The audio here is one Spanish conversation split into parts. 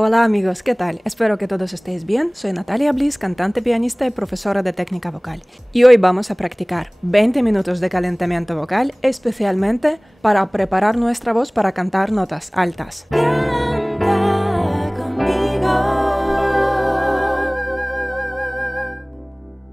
Hola amigos, ¿qué tal? Espero que todos estéis bien. Soy Natalia Bliss, cantante, pianista y profesora de técnica vocal. Y hoy vamos a practicar 20 minutos de calentamiento vocal, especialmente para preparar nuestra voz para cantar notas altas.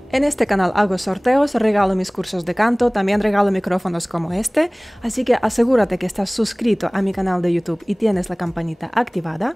En este canal hago sorteos, regalo mis cursos de canto, también regalo micrófonos como este, así que asegúrate que estás suscrito a mi canal de YouTube y tienes la campanita activada.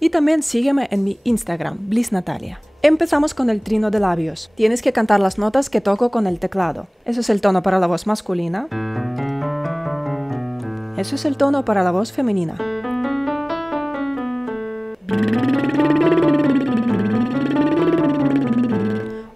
Y también sígueme en mi Instagram, Bliss Natalia. Empezamos con el trino de labios. Tienes que cantar las notas que toco con el teclado. Eso es el tono para la voz masculina. Eso es el tono para la voz femenina.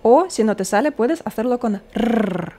O si no te sale, puedes hacerlo con rrr.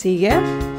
Sigue.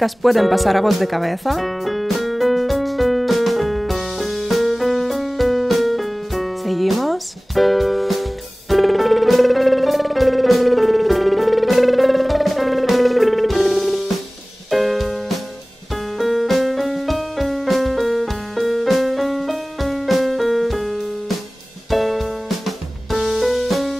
Pueden pasar a voz de cabeza. Seguimos.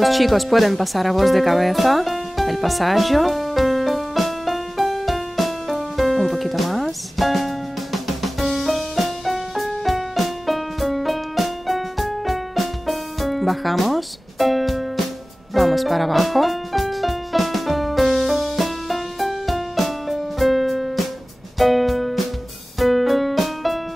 Los chicos pueden pasar a voz de cabeza, el pasaje.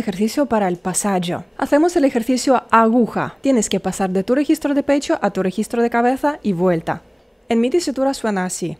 Ejercicio para el pasaje. Hacemos el ejercicio aguja. Tienes que pasar de tu registro de pecho a tu registro de cabeza y vuelta. En mi tesitura suena así.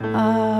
Aguja.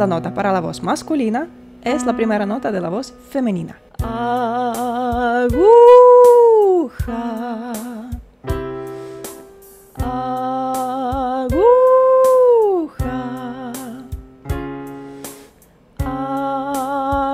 Esta nota para la voz masculina es la primera nota de la voz femenina. Aguja. Aguja.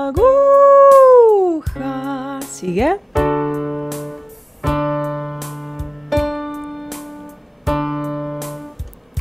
Aguja. Sigue.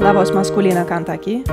La voz masculina canta aquí.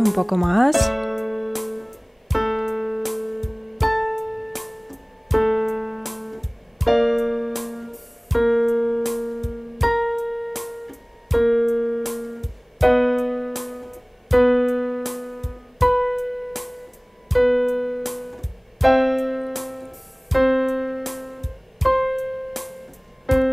Un poco más.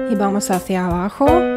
y vamos hacia abajo.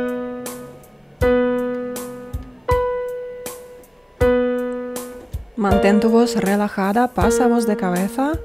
Mantén tu voz relajada, pasa voz de cabeza.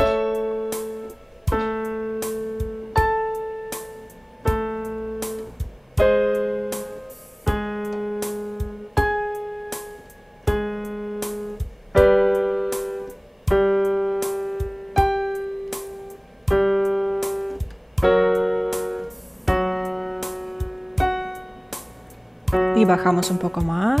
Bajamos un poco más.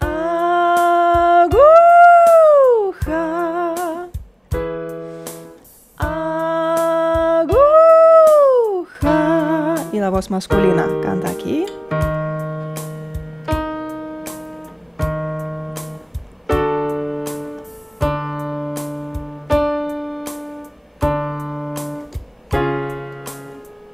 Aguja. Aguja. Y la voz masculina canta aquí.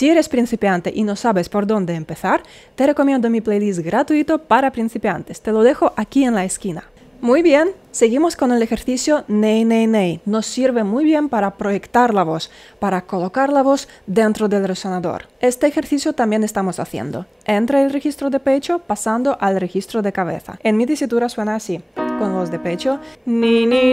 Si eres principiante y no sabes por dónde empezar, te recomiendo mi playlist gratuito para principiantes. Te lo dejo aquí en la esquina. Muy bien, seguimos con el ejercicio Ney Ney Ney. Nos sirve muy bien para proyectar la voz, para colocar la voz dentro del resonador. Este ejercicio también estamos haciendo. Entra el registro de pecho pasando al registro de cabeza. En mi tesitura suena así, con voz de pecho. Ni ni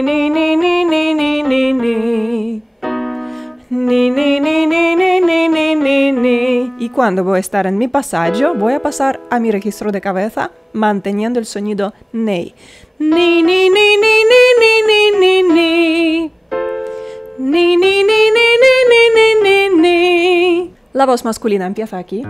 ni ni ni ni ni ni ni. Ni, ni, ni, ni, ni, ni, ni, ni, ni. Y cuando voy a estar en mi pasaje, voy a pasar a mi registro de cabeza manteniendo el sonido ney. Ni, ni, ni, ni, ni, ni, ni, ni. Ni, ni, ni, ni, ni, ni, ni, ni. La voz masculina empieza aquí.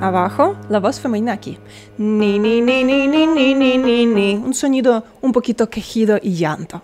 Abajo, la voz femenina aquí. Ni, ni, ni, ni, ni, ni, ni, ni, ni. Un sonido un poquito quejido y llanto.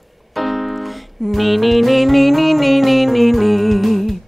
Ni ni ni ni ni ni ni ni ni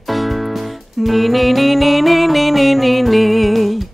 Ni ni ni ni ni ni ni ni ni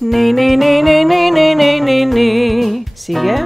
Ni ni ni ni ni ni ni ni ni Sigue.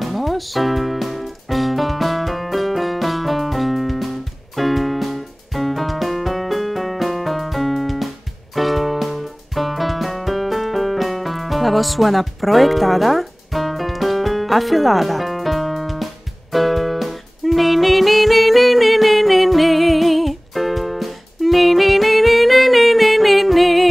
Vamos. La voz suena proyectada afilada.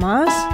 Mas.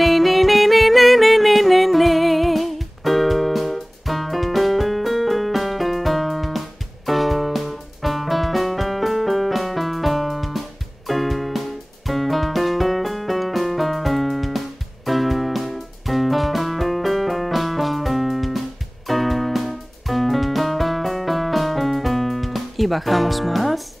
Más. bajamos más.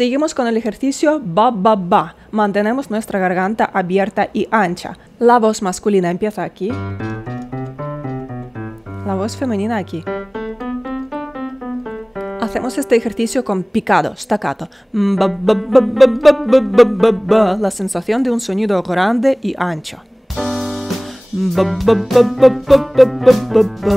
Seguimos con el ejercicio ba ba ba. Mantenemos nuestra garganta abierta y ancha. La voz masculina empieza aquí. La voz femenina aquí. Hacemos este ejercicio con picado, staccato. La sensación de un sonido grande y ancho.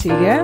Sigue.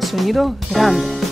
Sonido grande.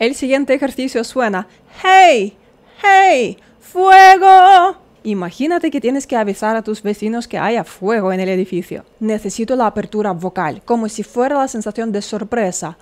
El siguiente ejercicio suena ¡Hey! ¡Hey! ¡Fuego! Imagínate que tienes que avisar a tus vecinos que haya fuego en el edificio. Necesito la apertura vocal, como si fuera la sensación de sorpresa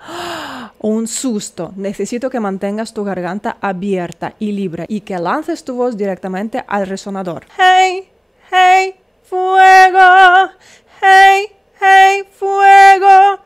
o un susto. Necesito que mantengas tu garganta abierta y libre y que lances tu voz directamente al resonador. ¡Hey! ¡Hey! ¡Fuego! ¡Hey! ¡Hey! ¡Fuego!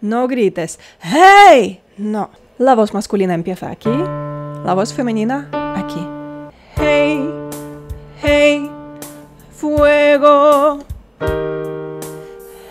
No grites. ¡Hey! No. La voz masculina empieza aquí, la voz femenina aquí. Hey, hey, fuego.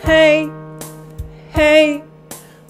Hey, hey,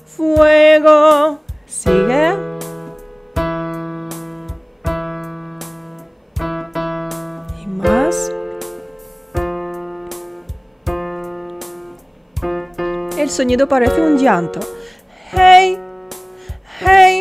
fuego. Sigue. Y más. El sonido parece un llanto. Hey, hey,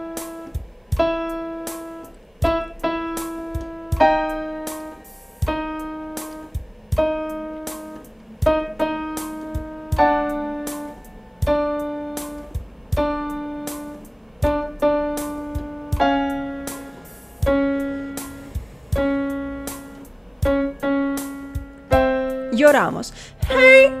oramos. Hey, hey,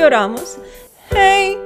Lloramos. Hey,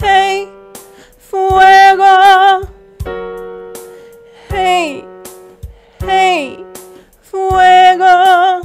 hey, fuego. Hey, hey, fuego.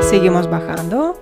Seguimos bajando.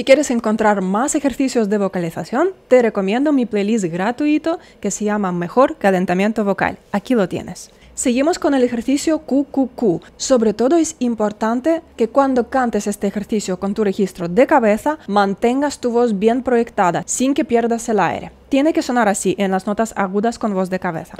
Si quieres encontrar más ejercicios de vocalización, te recomiendo mi playlist gratuito que se llama Mejor Calentamiento Vocal. Aquí lo tienes. Seguimos con el ejercicio QQQ. Sobre todo es importante que cuando cantes este ejercicio con tu registro de cabeza, mantengas tu voz bien proyectada sin que pierdas el aire. Tiene que sonar así en las notas agudas con voz de cabeza.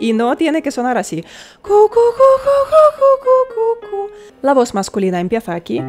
Y no tiene que sonar así. La voz masculina empieza aquí.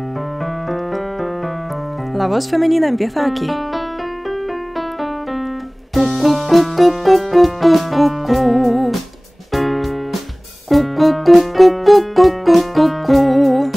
La voz femenina empieza aquí.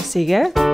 Sigue.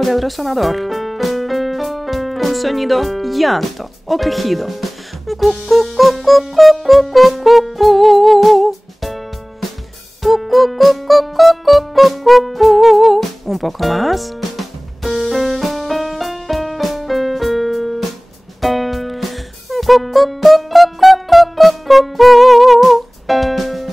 Del resonador. Un sonido llanto o quejido. Un poco más.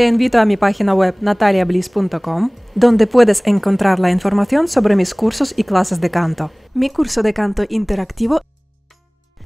Te invito a mi página web nataliabliss.com, donde puedes encontrar la información sobre mis cursos y clases de canto. Mi curso de canto interactivo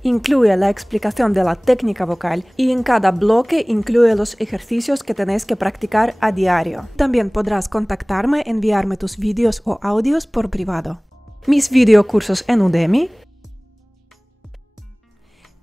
incluye la explicación de la técnica vocal y en cada bloque incluye los ejercicios que tenéis que practicar a diario. También podrás contactarme, enviarme tus vídeos o audios por privado. Mis videocursos en Udemy,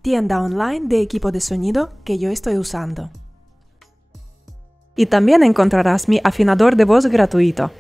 tienda online de equipo de sonido que yo estoy usando. Y también encontrarás mi afinador de voz gratuito.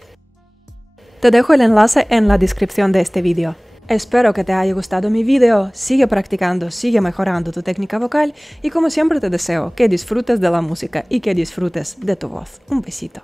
Te dejo el enlace en la descripción de este vídeo. Espero que te haya gustado mi vídeo, sigue practicando, sigue mejorando tu técnica vocal y como siempre te deseo que disfrutes de la música y que disfrutes de tu voz. Un besito.